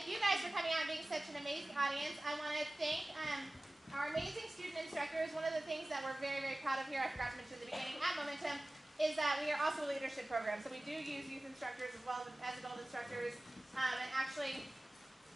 thank you guys for coming out and being such an amazing audience. I want to thank um, our amazing student instructors. One of the things that we're very, very proud of here, I forgot to mention at the beginning, at Momentum, is that we are also a leadership program. So we do use youth instructors as well as adult instructors. Um, and actually,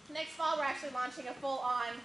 next fall, we're actually launching a full-on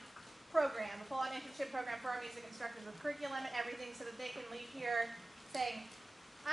program, a full-on internship program for our music instructors with curriculum and everything so that they can leave here saying,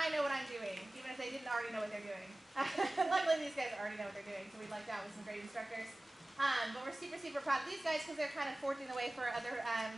I know what I'm doing, even if they didn't already know what they're doing. Luckily, these guys already know what they're doing, so we lucked out with some great instructors. Um, but we're super, super proud of these guys because they're kind of forging the way for other um,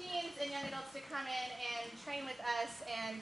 teens and young adults to come in and train with us and,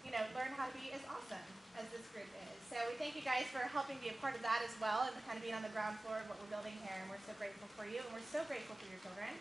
you know, learn how to be as awesome as this group is. So we thank you guys for helping be a part of that as well and kind of being on the ground floor of what we're building here. And we're so grateful for you and we're so grateful for your children.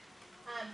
Um,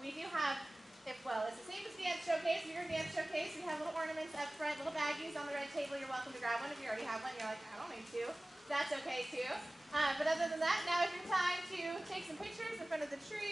we do have, if well, it's the same as dance showcase. If you're a dance showcase, we have little ornaments up front, little baggies on the red table. You're welcome to grab one. If you already have one, you're like, I don't need to. That's okay too. Uh, but other than that, now is your time to take some pictures in front of the tree,